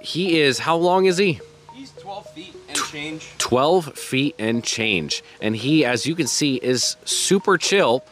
he is, how long is he? He's 12 feet and change. 12 feet and change. And he, as you can see, is super chill.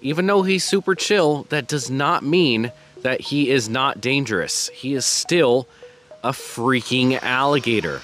Even though he's super chill, that does not mean that he is not dangerous. He is still a freaking alligator.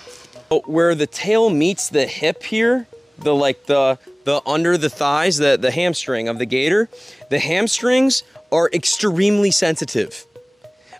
Where the tail meets the hip here, the like the the under the thighs, the, the hamstring of the gator, the hamstrings are extremely sensitive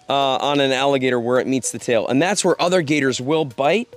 uh, on an alligator where it meets the tail. And that's where other gators will bite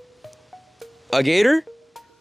a gator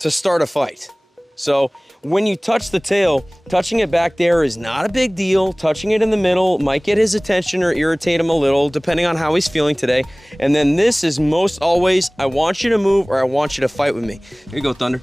to start a fight. So when you touch the tail, touching it back there is not a big deal. Touching it in the middle might get his attention or irritate him a little, depending on how he's feeling today. And then this is most always, I want you to move or I want you to fight with me. Here you go, Thunder.